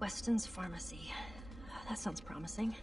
Weston's Pharmacy. That sounds promising.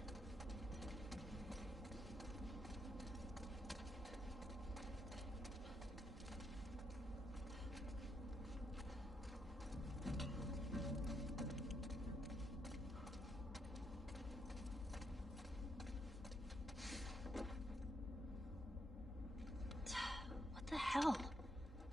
What the hell?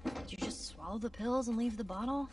Did you just swallow the pills and leave the bottle?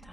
God.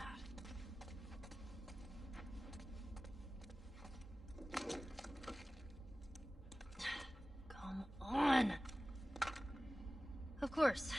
Come on! Of course.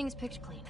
Everything's picked clean.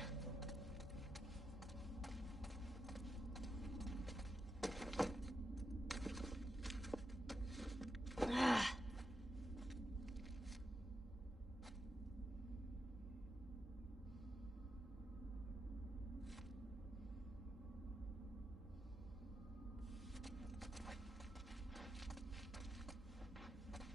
Ah.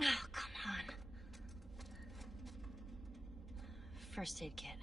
Oh, come on. First aid kit.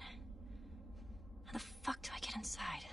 How the fuck do I get inside?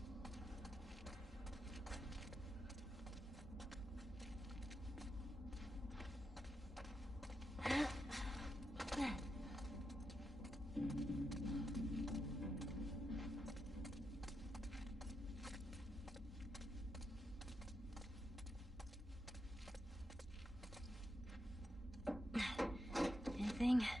Anything?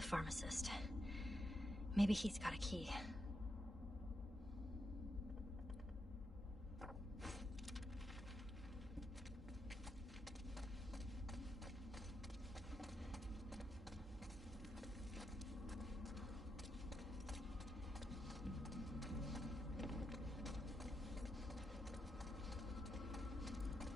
Pharmacist. Maybe he's got a key.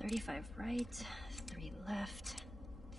Thirty-five right, three left,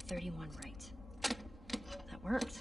thirty-one right. That worked.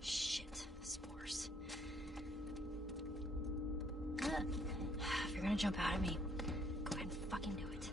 Shit, spores. Uh, if you're gonna jump out at me, go ahead and fucking do it.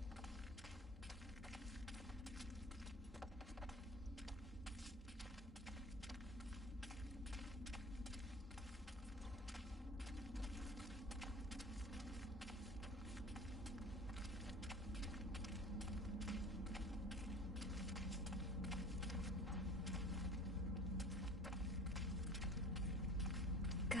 God,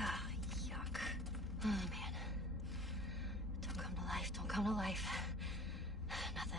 yuck. Oh, man. Don't come to life, don't come to life. Nothing.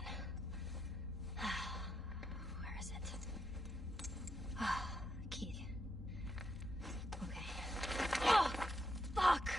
Where is it? Ah, key. Okay. Oh, fuck!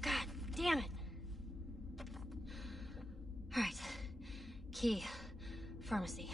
God damn it. All right. Key. Pharmacy.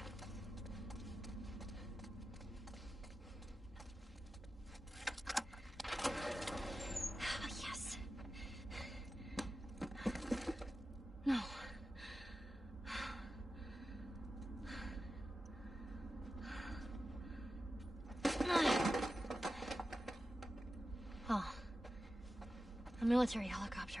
Military helicopter.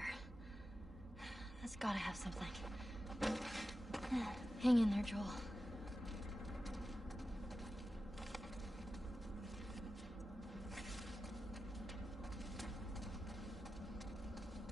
That's gotta have something. Hang in there, Joel.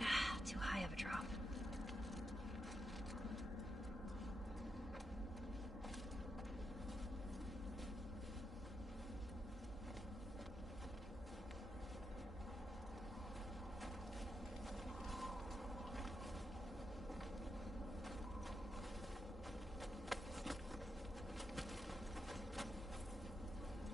Ah, Too high of a drop.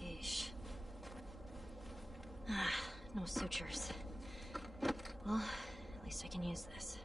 Yeesh. Ah, no sutures. Well, at least I can use this.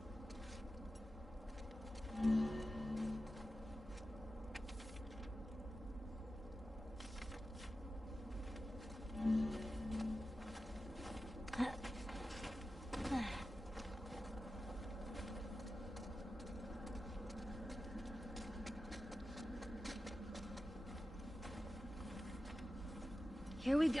Here we go.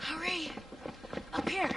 Hurry! Up here!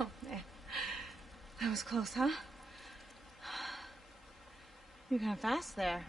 Oh, man. That was close, huh? You're kind of fast there.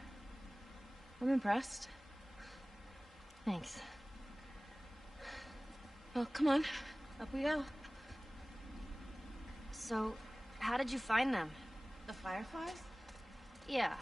I'm impressed. Thanks. Well, come on. Up we go. So, how did you find them? The fireflies? Yeah.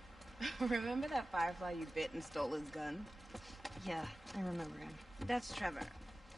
Remember that firefly you bit and stole his gun? Yeah, I remember him. That's Trevor.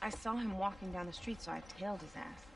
I saw him walking down the street, so I tailed his ass.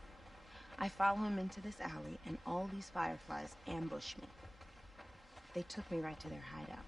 I follow him into this alley, and all these fireflies ambush me. They took me right to their hideout.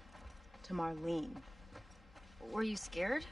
To Marlene. Were you scared?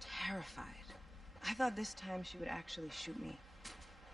Terrified. I thought this time she would actually shoot me.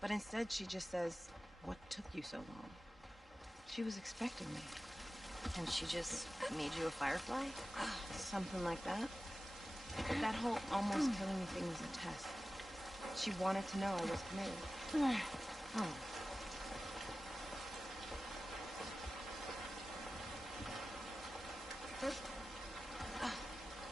But instead, she just says, What took you so long? She was expecting me. And she just made you a firefly? Something like that. That whole almost killing me thing was a test. She wanted to know I was committed. Oh.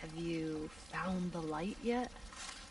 Have you found the light yet?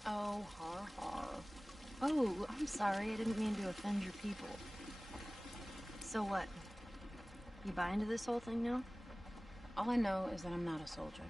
Oh, har har. Oh, I'm sorry. I didn't mean to offend your people. So what? You buy into this whole thing now? All I know is that I'm not a soldier.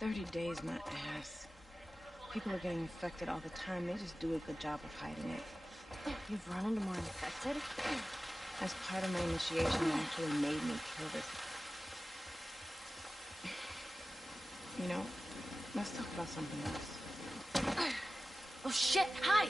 Thirty days, my ass. People are getting infected all the time. They just do a good job of hiding it. You've run into more infected? As part of my initiation, they actually made me kill this. You know, let's talk about something else. Oh shit! Hi!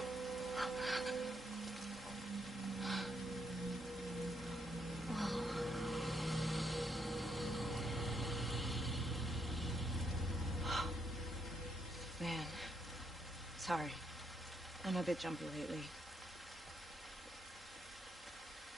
Man, sorry. I'm a bit jumpy lately.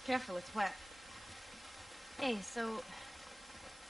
Careful, it's wet. Hey, so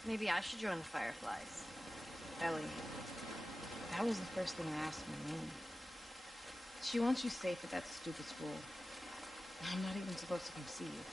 maybe I should join the Fireflies. Ellie, that was the first thing I asked Marlene. She wants you safe at that stupid school. I'm not even supposed to come see you.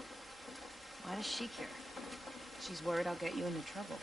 Why does she care? She's worried I'll get you into trouble.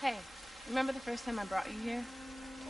Hey, remember the first time I brought you here?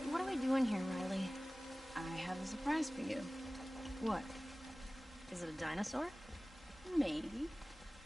What are we doing here, Riley? I have a surprise for you. What? Is it a dinosaur? Maybe.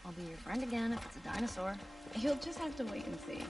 I'll be your friend again if it's a dinosaur. You'll just have to wait and see.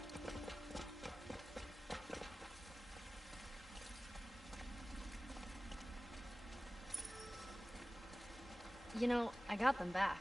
You know, I got them back.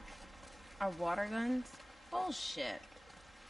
Our water guns? Bullshit.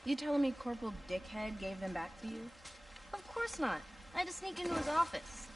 You telling me Corporal Dickhead gave them back to you? Of course not. I had to sneak into his office.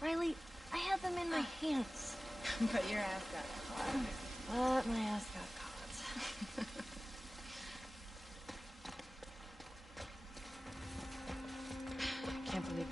Riley, I had them in my ah. hands. but your ass got caught. But my ass got caught.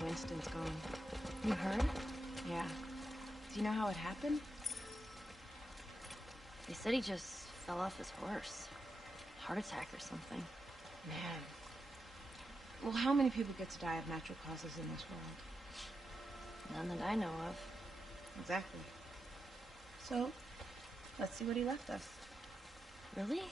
Winston's gone. You heard? Yeah. Do you know how it happened? They said he just fell off his horse. Heart attack or something. Man. Well, how many people get to die of natural causes in this world? None that I know of. Exactly. So, let's see what he left us. Really?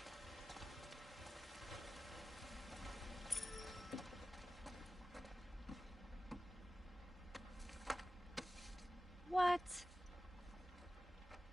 What?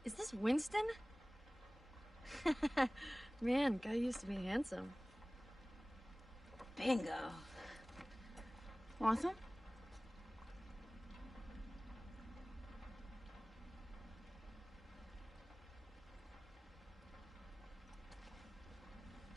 Is this Winston? Man, guy used to be handsome. Bingo. Want some?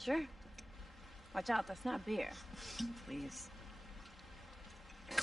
Sure. Watch out, that's not beer. Please.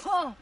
Oh!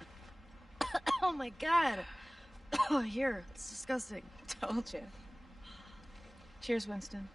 oh my god! Oh, here. It's disgusting. Told you. Cheers, Winston.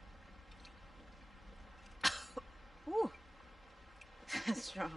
Ooh. That's strong.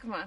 Come on.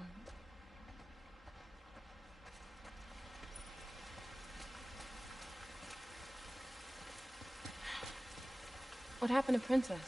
What happened to Princess?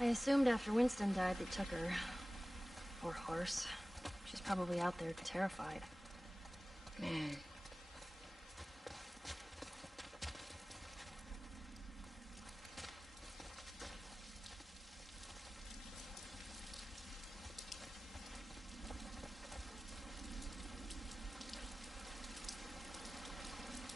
I assumed after Winston died they took her. Poor horse. She's probably out there terrified. Man.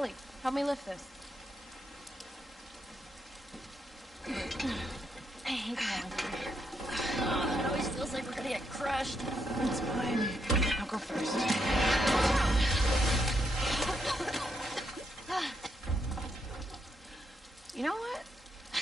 Riley, help me lift this. I hate that. It always feels like we're gonna get crushed. It's fine. Go first. You know what?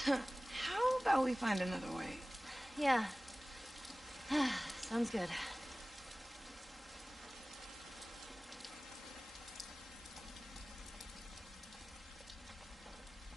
How about we find another way? Yeah. Sounds good.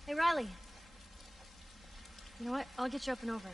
Hey, Riley. You know what? I'll get you up and over.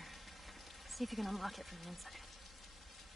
See if you can unlock it from the inside.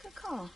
Good call.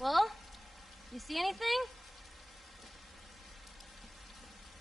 Well, you see anything?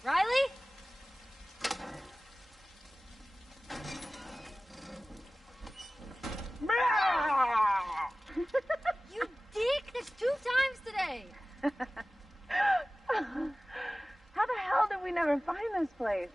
Riley? You dick! That's two times today! How the hell did we never find this place?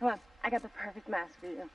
Come on, I got the perfect mask for you.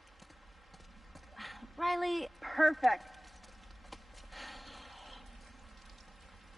Riley, Perfect.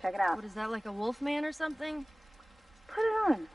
Check it out. what is that, like a wolf man or something? Put it on.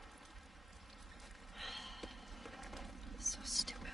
So stupid.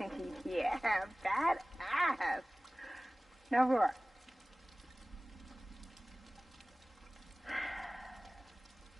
yeah, badass. Now roar.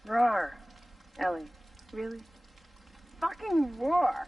Roar. Ellie, really? Fucking roar.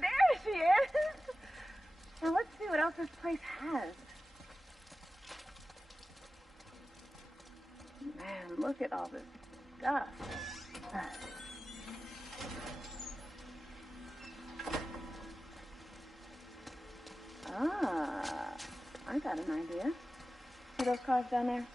There she is. Now let's see what else this place has. Man, look at all this stuff. Ah, I got an idea. See those cars down there?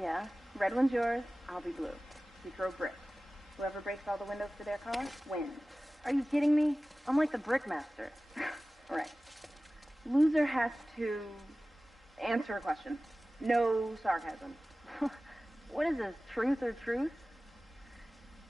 Yeah, red one's yours, I'll be blue. We throw bricks. Whoever breaks all the windows to their car wins. Are you kidding me? I'm like the brickmaster. all right. Loser has to answer a question. No sarcasm. what is this, truth or truth?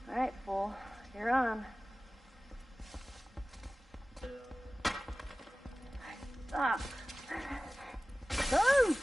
All right, fool. You're on. Stop. Go!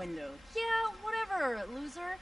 Windows. Yeah, whatever, loser.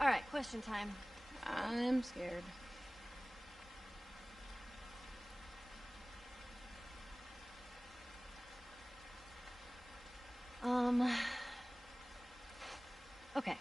Alright, question time. I'm scared. Um. Okay.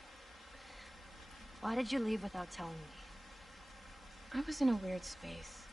Why did you leave without telling me? I was in a weird space.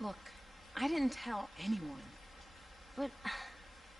Look, I didn't tell anyone. But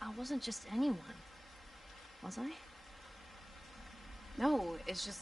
I wasn't just anyone. Was I? No, it's just.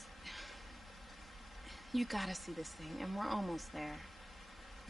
You gotta see this thing, and we're almost there.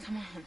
Come on.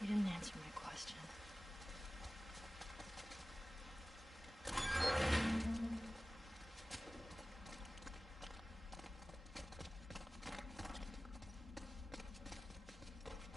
You didn't answer my question.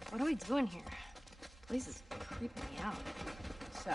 What are we doing here? Place is creeping me out. So,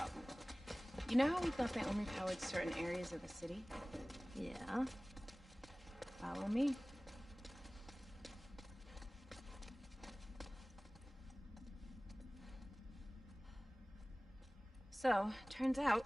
you know how we thought they only powered certain areas of the city? Yeah. Follow me. So, turns out,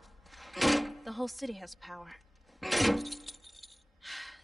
the whole city has power.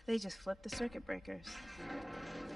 They just flip the circuit breakers.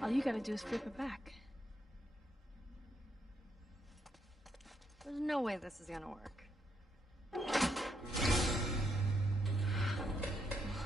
All you gotta do is flip it back. There's no way this is gonna work.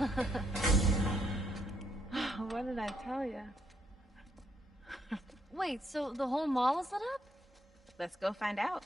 what did I tell you? Wait, so the whole mall is lit up? Let's go find out.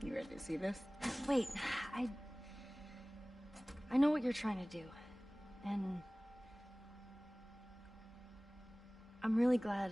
You ready to see this? Wait, I. I know what you're trying to do. And. I'm really glad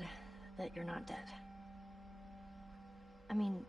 that you're not dead. I mean.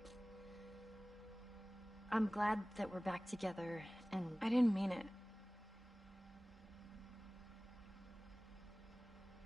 I'm glad that we're back together and. I didn't mean it.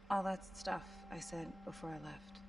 All that stuff I said before I left.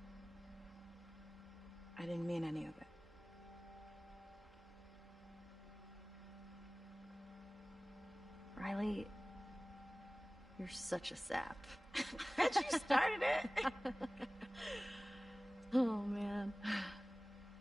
I didn't mean any of it. Riley. You're such a sap. Bet you started it. Oh, man.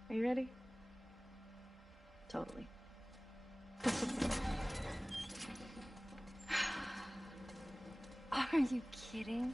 Are you ready? Totally. Are you kidding?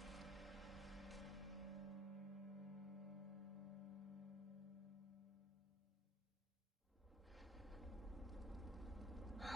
How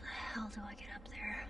the hell do I get up there?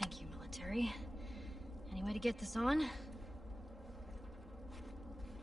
Thank you, military. Any way to get this on?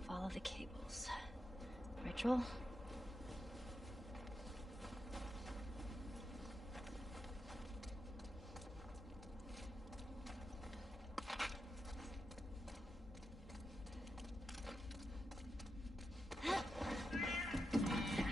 Follow the cables. Rachel?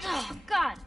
Oh, God!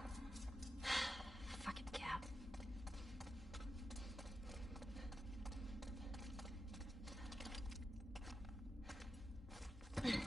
Fucking cap.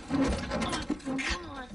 Come on.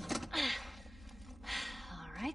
All right.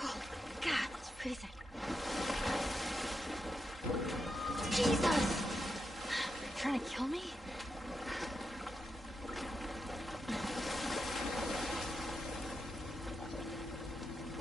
Oh, God, it's freezing. Jesus! You're trying to kill me?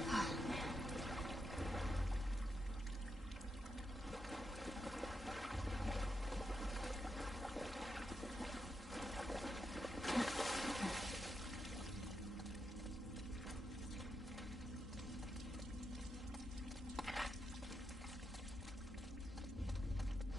Oh, man.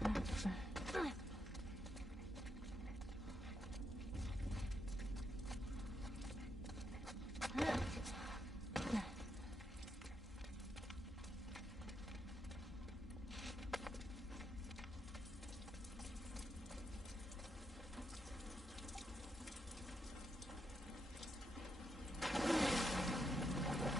Shit,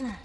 Here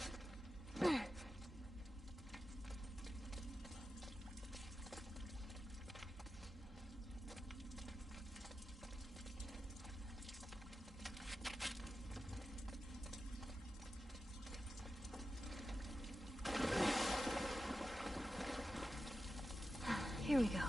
we go.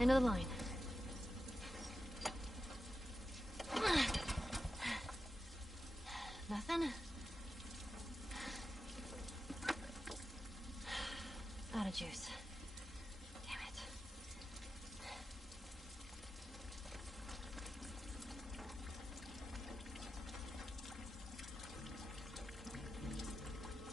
End of the line.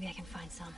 Maybe I can find some.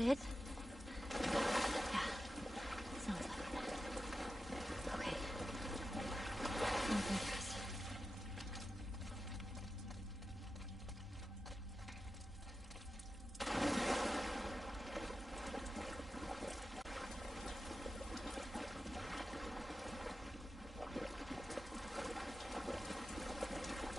It? Yeah. Sounds like it. Okay. I'm focused.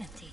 Empty.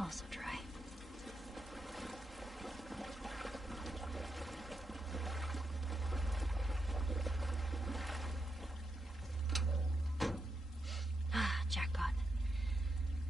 Also dry. Ah, jackpot.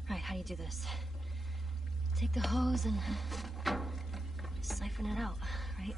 Right, how do you do this? Take the hose and siphon it out, right?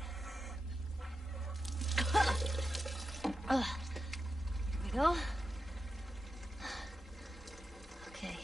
Ugh. Here we go. Okay.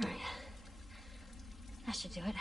All right. That should do it.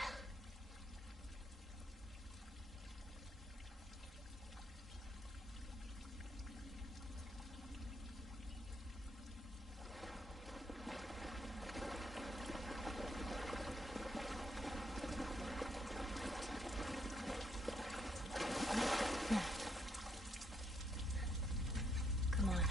Come on. All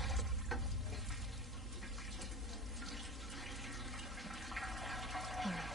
right.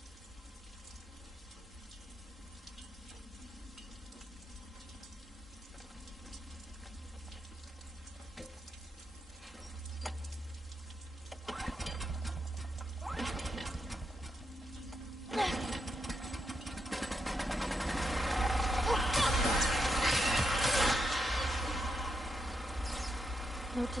Note to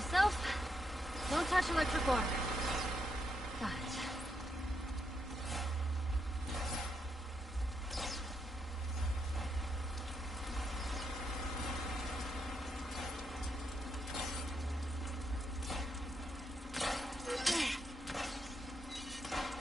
self, electric.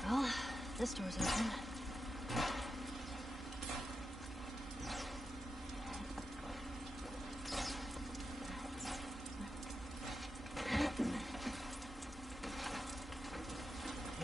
Well, this door's open.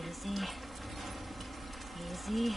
Easy. Easy.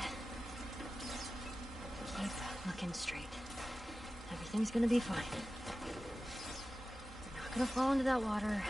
Keep looking straight. Everything's gonna be fine. You're not gonna fall into that water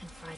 and fry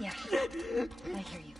Yeah. I hear you.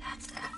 That's that.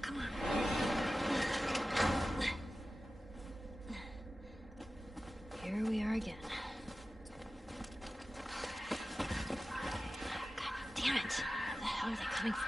Come on. Here we are again. God damn it. Where the hell are they coming from?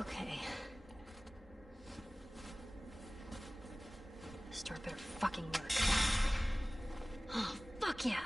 Okay. This door better fucking work. Oh, fuck yeah.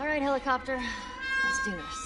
All right, helicopter. Let's do this.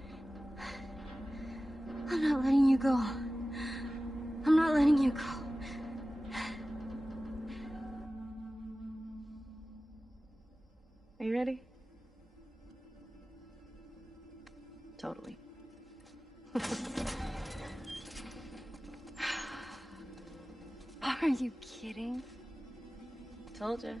Told you.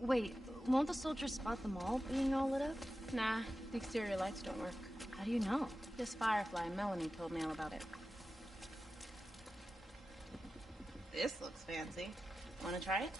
Wait, won't the soldiers spot them all being all lit up? Nah, the exterior lights don't work. How do you know? This Firefly, Marlene told me all about it. This looks fancy. Wanna try it?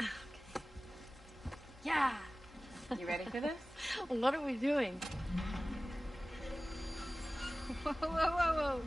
Ah, okay. Yeah. You ready for this? What are we doing? Whoa, whoa, whoa,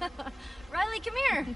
whoa. Riley, come here.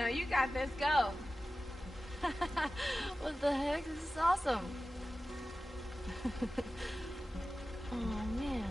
No, you got this. Go. what the heck? This is awesome. oh, man.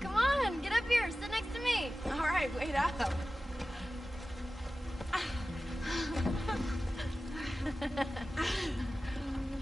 Come on, get up here. Sit next to me. All right, wait up.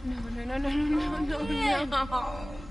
no, no, no, no, no, no, man. no, no.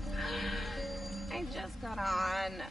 Just got on.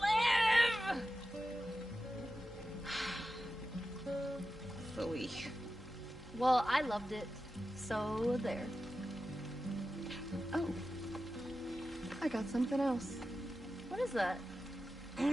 Live! Phooey. Well, I loved it. So there. Oh. I got something else. What is that?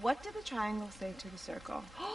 what did the triangle say to the circle?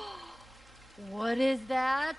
What is that?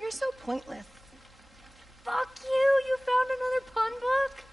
You're so pointless. Fuck you! You found another pun book?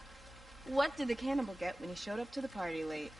What did the cannibal get when he showed up to the party late?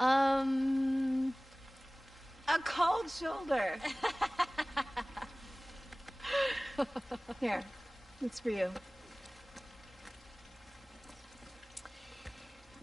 Um. A cold shoulder. Here, it's for you.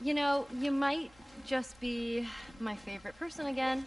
You know, you might just be my favorite person again.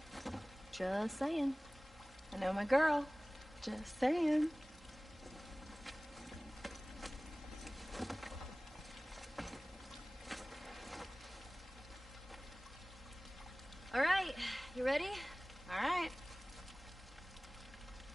Just saying. I know my girl. Just saying. All right, you ready? All right.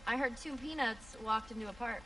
I heard two peanuts walked into a park.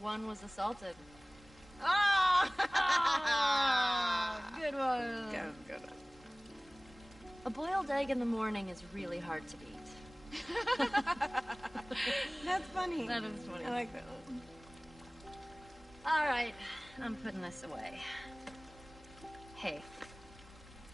One was assaulted. Oh! oh good one. Good, good. one. A boiled egg in the morning is really hard to beat. That's funny. That is funny. I like that one. All right, I'm putting this away. Hey,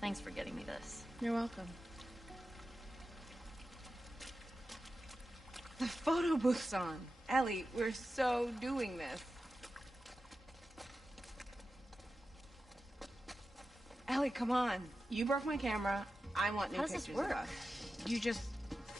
thanks for getting me this. You're welcome. The photo booth's on. Ellie, we're so doing this. Ellie, come on. You broke my camera. I want new How does this pictures of work? You just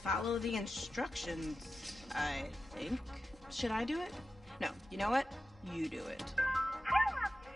follow the instructions, I think. Should I do it? No. You know what? You do it.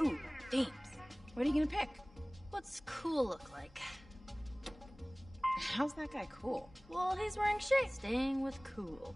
Ooh, themes. What are you gonna pick? What's cool look like? How's that guy cool? Well, he's wearing shades. Staying with cool.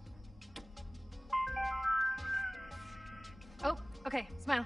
Oh, okay, smile.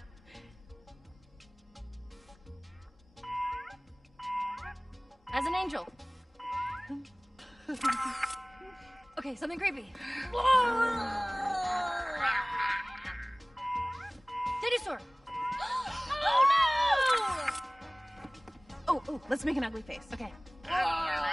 As an angel. okay, something creepy. Dinosaur! oh no! Oh, oh, let's make an ugly face. Okay. Oh,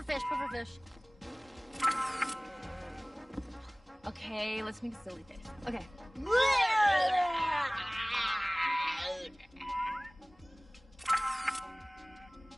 Pufferfish, pufferfish. Okay, let's make a silly face. Okay.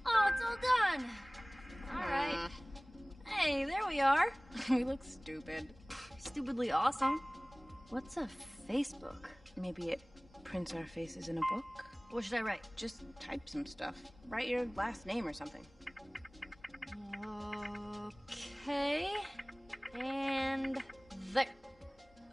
Oh, it's all done. All right. Hey, there we are. we look stupid. Stupidly awesome. What's a Facebook? Maybe it prints our faces in a book? What should I write? Just type some stuff. Write your last name or something. Okay. And there.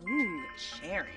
Ooh, cherry.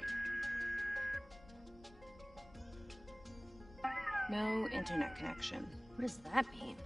No internet connection. What does that mean?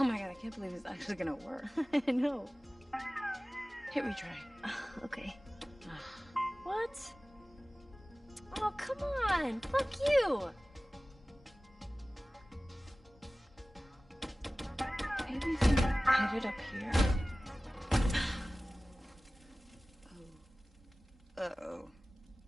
Oh my god, I can't believe it's actually gonna work. I know. Hit retry. Okay. What? Oh, come on. Fuck you. Maybe if you it up here. Oh. Uh-oh.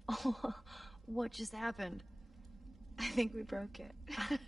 Oh, what just happened? I think we broke it.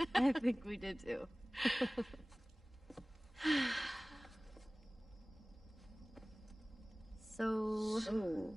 I think we did too. so, Oh.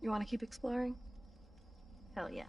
you want to keep exploring? Hell yeah.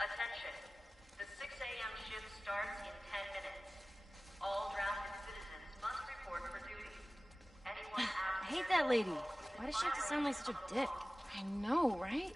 Attention. The 6 a.m. shift starts in 10 minutes. All drafted citizens must report for duty. Anyone I hate that lady. Why does she have to sound like such a dick? I know, right?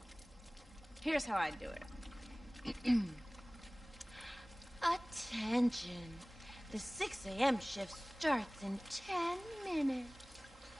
Here's how I do it. Attention. The 6 a.m. shift starts in 10 minutes.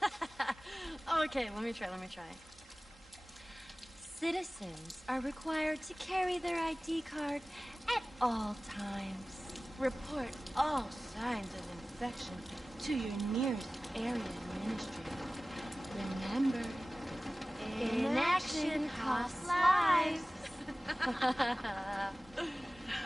okay, let me try, let me try. Citizens are required to carry their ID card at all times. Report all signs of infection to your nearest area administrator. Remember, Inaction costs lives.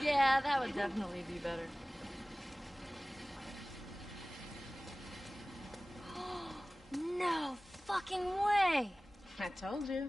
yeah, that would definitely be better. No fucking way. I told you.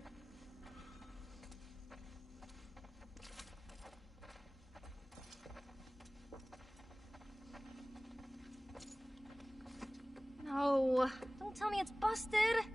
No, don't tell me it's busted.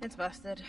It's busted.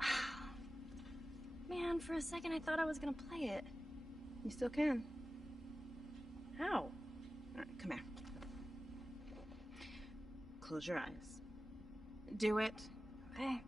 Man, for a second I thought I was gonna play it. You still can. How? Right, come here. Close your eyes. Do it. Okay.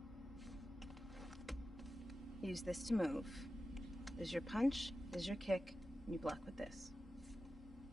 Use this to move. This is your punch, this is your kick, and you block with this.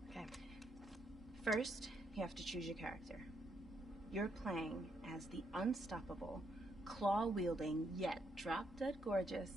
Okay. First, you have to choose your character. You're playing as the unstoppable, claw wielding, yet drop dead gorgeous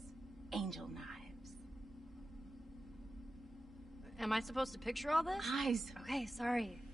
Angel Knives. Am I supposed to picture all this? Eyes! Okay, sorry.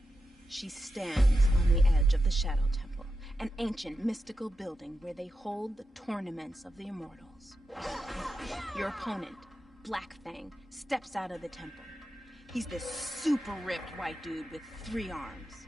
She stands on the edge of the Shadow Temple, an ancient mystical building where they hold the tournaments of the immortals. Your opponent, Black Fang, steps out of the temple. He's this super ripped white dude with three arms.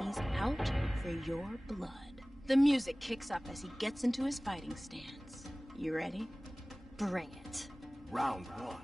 He's out for your blood. The music kicks up as he gets into his fighting stance. You ready? Bring it. Round one.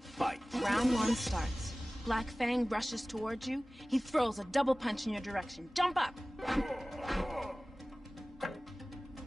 Fight. Round one starts. Black Fang rushes towards you. He throws a double punch in your direction. Jump up!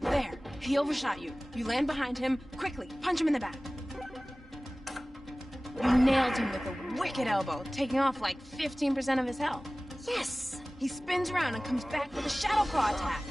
There. He overshot you. You land behind him. Quickly, punch him in the back. You nailed him with a wicked elbow, taking off like 15% of his health. Yes! He spins around and comes back with a Shadow Claw attack.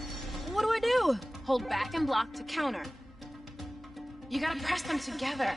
What do I do? Hold back and block to counter. You gotta press them together.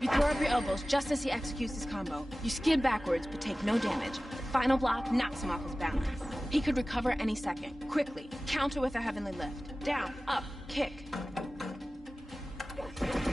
You throw up your elbows just as he executes his combo. You skid backwards but take no damage. The final block knocks him off his balance. He could recover any second. Quickly, counter with a heavenly lift. Down, up, kick.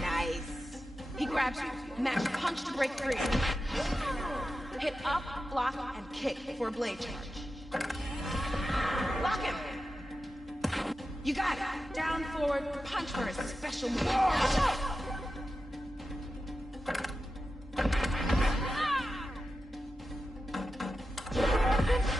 Nice. He grabs you. Mash punch to break free. Hit up, block, and kick for a blade change. Lock him. You got it. Down, forward, punch for a special move.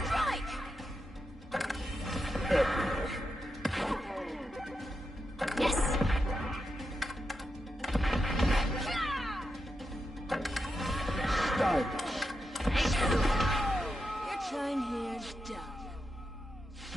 Strike!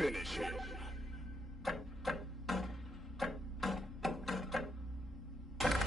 Finish him.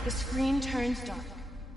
The screen turns dark.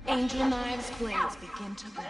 Angel Knives' blades begin to bleed.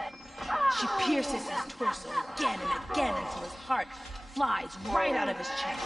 She pierces his torso again and again until his heart flies right out of his chest.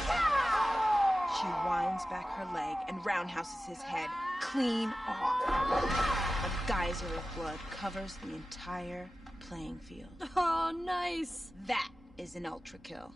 She winds back her leg and roundhouses his head clean off. A geyser of blood covers the entire playing field. Oh, nice! That is an ultra kill.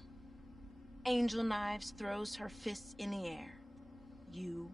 Angel Knives throws her fists in the air. You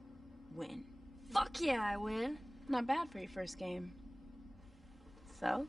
win. Fuck yeah, I win. Not bad for your first game. So?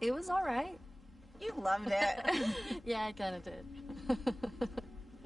It was alright. You loved it. yeah, I kinda did.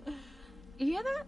you hear that?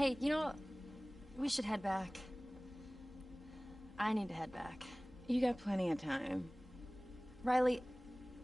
hey, you know, we should head back. I need to head back. You got plenty of time. Riley,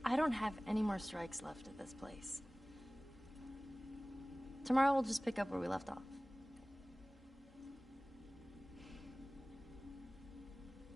I don't have any more strikes left at this place. Tomorrow we'll just pick up where we left off.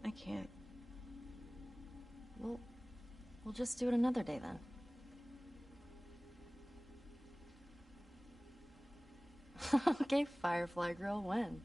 I can't. We'll, we'll just do it another day then. okay, Firefly Girl, when?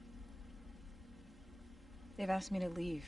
They've asked me to leave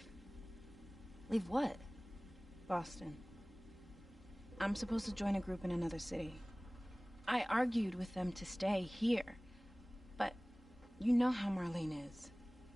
Leave what? Boston. I'm supposed to join a group in another city. I argued with them to stay here. But you know how Marlene is.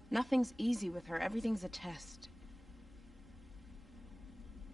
Nothing's easy with her, everything's a test.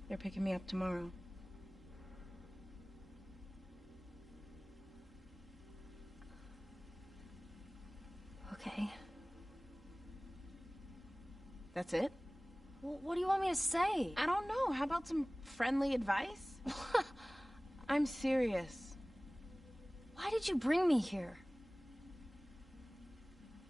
They're picking me up tomorrow. Okay. That's it? Well, what do you want me to say? I don't know. How about some friendly advice? I'm serious. Why did you bring me here?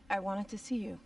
I wanted to see you.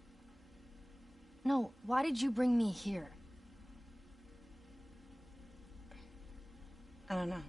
No, why did you bring me here? I don't know.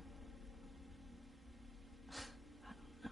No.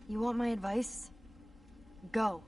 You want my advice? Go.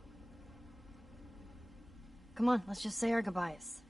Come on, let's just say our goodbyes.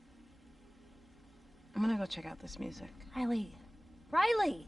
I'm gonna go check out this music. Riley. Riley!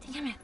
God damn it.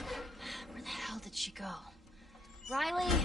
Where the hell did she go? Riley! Riley!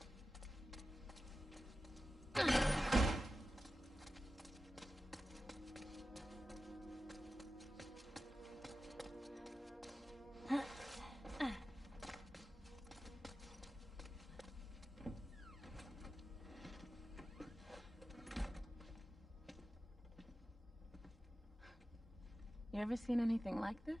Ever seen anything like this?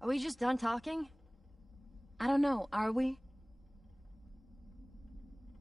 Are we just done talking? I don't know, are we?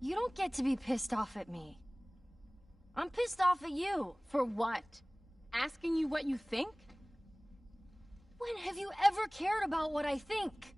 You don't get to be pissed off at me. I'm pissed off at you. For what? Asking you what you think? When have you ever cared about what I think?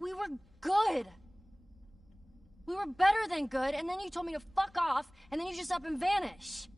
We were good. We were better than good, and then you told me to fuck off, and then you just up and vanish.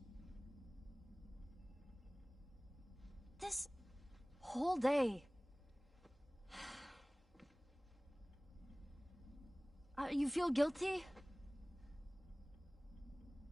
This whole day. Uh, you feel guilty?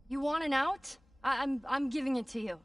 You want an out? I- I'm I'm giving it to you.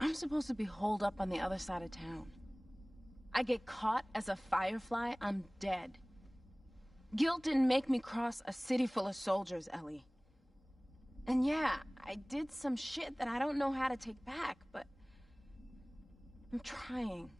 I'm supposed to be holed up on the other side of town. I get caught as a firefly, I'm dead. Guilt didn't make me cross a city full of soldiers, Ellie. And yeah, I did some shit that I don't know how to take back, but I'm trying.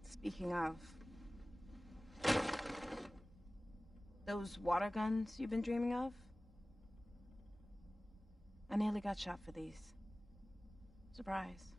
Speaking of, those water guns you've been dreaming of? I nearly got shot for these. Surprise.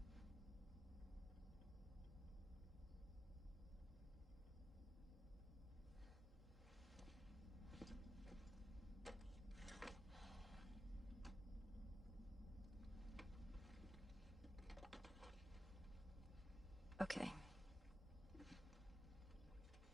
Okay.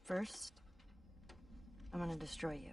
First, I'm gonna destroy you.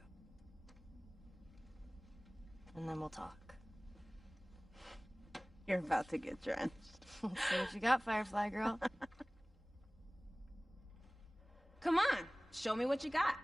And then we'll talk. You're about to get drenched. Let's see what you got, Firefly Girl. Come on, show me what you got.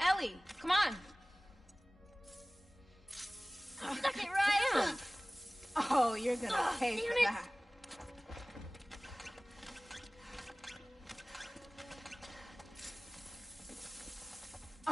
Ellie, come on. Suck it, Riley! Oh, you're gonna Ugh, pay for it. that.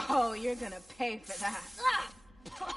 Oh, you're gonna pay for that.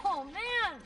Oh, man!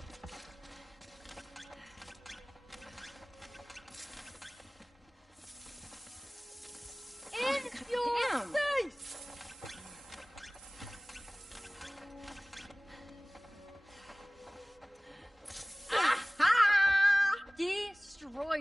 Oh, In your damn. face!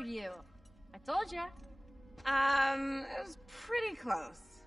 You. I told you. Um, it was pretty close.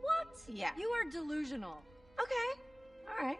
What? Yeah. You are delusional. Okay. All right.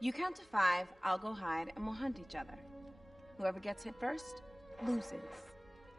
You count to five, I'll go hide, and we'll hunt each other. Whoever gets hit first loses.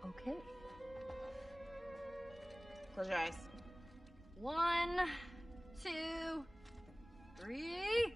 Okay. Close your eyes. One, two, three,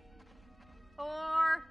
four,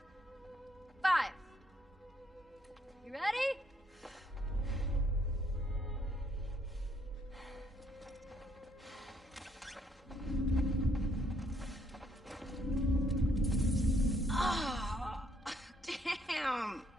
five. You ready?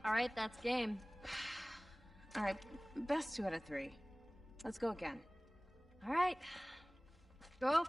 All right, that's game. All right, best two out of three. Let's go again. All right. Go.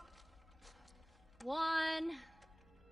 One,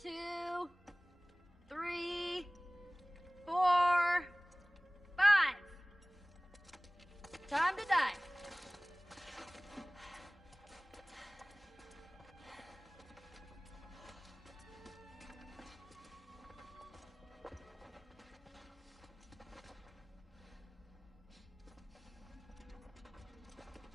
two, three, four, five. Time to die.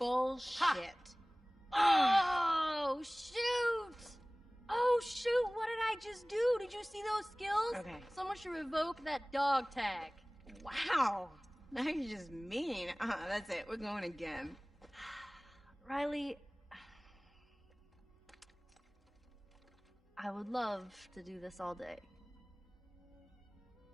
Bullshit. Oh, shoot! Oh, shoot! What did I just do? Did you see those skills? Okay. Someone should revoke that dog tag. Wow. Now you're just mean. Uh, that's it. We're going again. Riley, I would love to do this all day.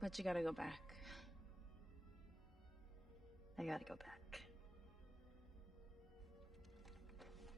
But you gotta go back. I gotta go back.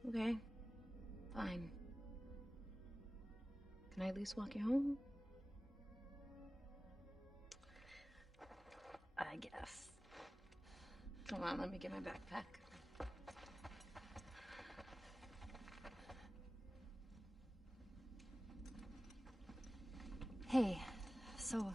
Okay. Fine. Can I at least walk you home? I guess. Come on, let me get my backpack. Hey, so.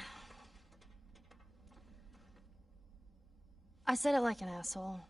I said it like an asshole.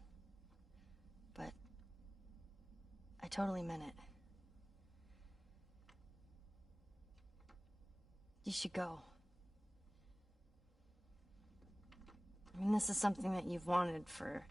Totally meant it. You should go. I mean, this is something that you've wanted for,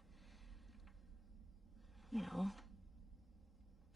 you know,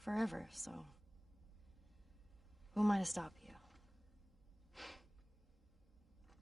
forever, so. Who am I to stop you?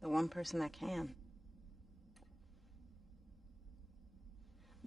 The one person that can.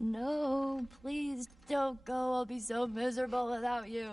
No, please don't go. I'll be so miserable without you.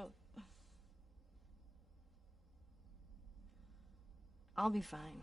I'll be fine.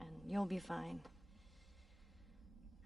And you'll be fine.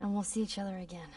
And we'll see each other again.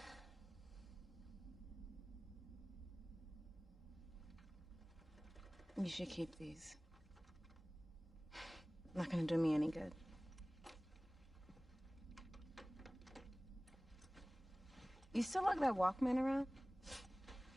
You should keep these. Not gonna do me any good. You still lug that Walkman around?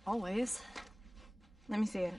Always. Let me see it.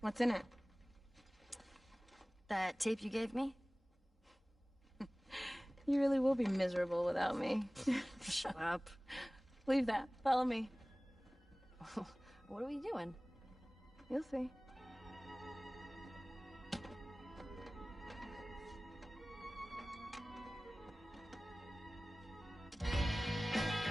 What's in it? That tape you gave me? You really will be miserable without me. Shut up. Leave that. Follow me. What are we doing? You'll see.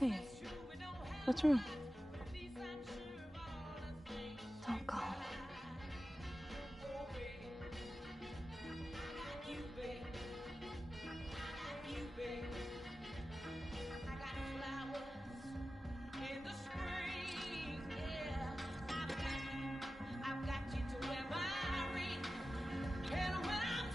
Hey. What's wrong?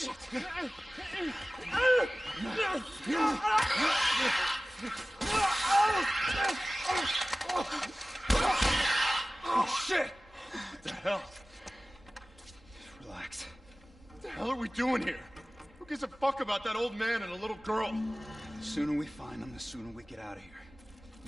Oh, shit! What the hell? Relax. What the hell are we doing here? Who gives a fuck about that old man and a little girl? The sooner we find them, the sooner we get out of here.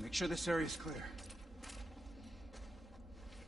Make sure this area's clear.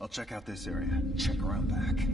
I'll check out this area. Check around back.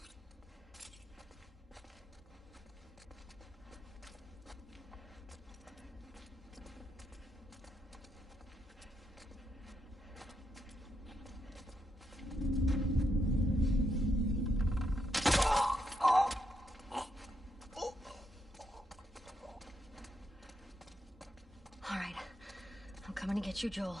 To get you, Joel.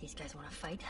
These guys want to fight?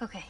Okay.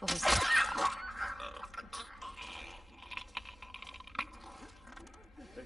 What was that? Hey,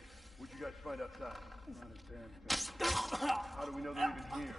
what'd you guys find outside? Damn thing. How do we know they're even here?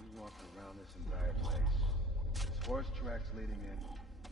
We walked around this entire place. There's horse tracks leading in,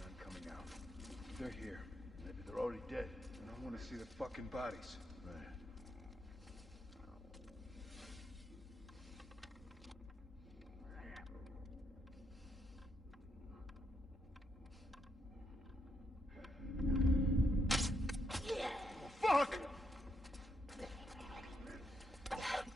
none coming out. They're here. Maybe they're already dead. And I want to see the fucking bodies. Right. Fuck!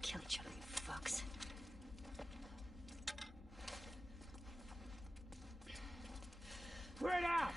Kill each other, you fucks. Clear it out!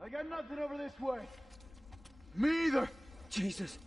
I got nothing over this way. Me either. Jesus.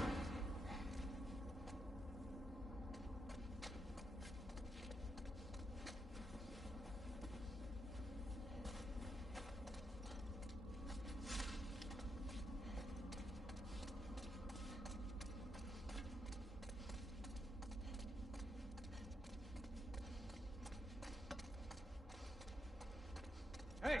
Hey,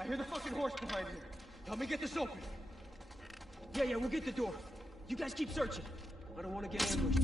I hear the fucking horse behind here. Help me get this open. Yeah, yeah, we'll get the door. You guys keep searching. I don't want to get ambushed.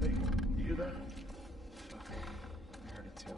Hey, you hear that? Fuck. I heard it too.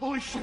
Holy shit!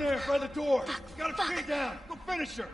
there by the door. Fuck, Gotta fuck. down. Go finish her.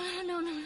No, no, no.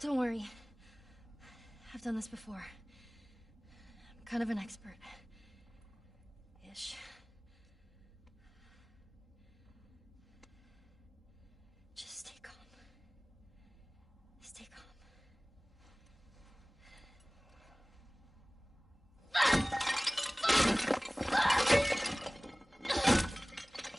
Don't worry. I've done this before. I'm kind of an expert.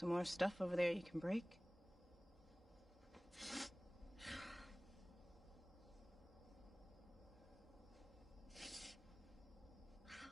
Some more stuff over there you can break.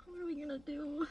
What are we gonna do?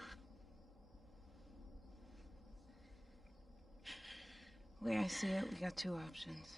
The way I see it, we got two options.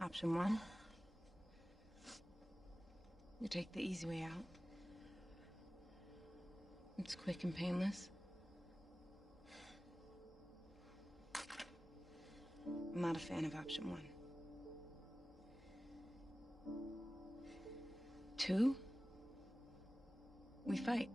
Option one, you take the easy way out. It's quick and painless. I'm not a fan of option one. Two, we fight.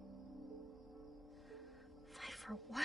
Fight for what?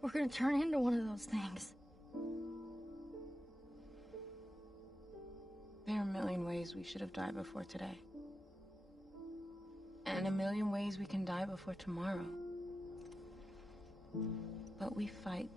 We're gonna turn into one of those things. There are a million ways we should have died before today. And a million ways we can die before tomorrow. But we fight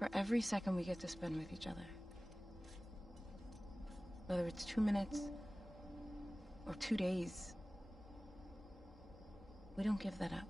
for every second we get to spend with each other. Whether it's two minutes or two days, we don't give that up.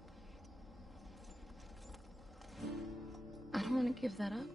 I don't want to give that up.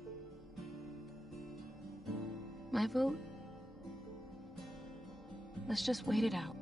My vote Let's just wait it out.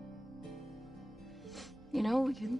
You know, we can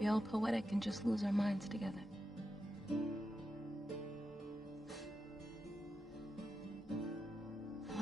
be all poetic and just lose our minds together.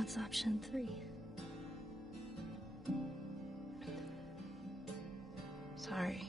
What's option three? Sorry.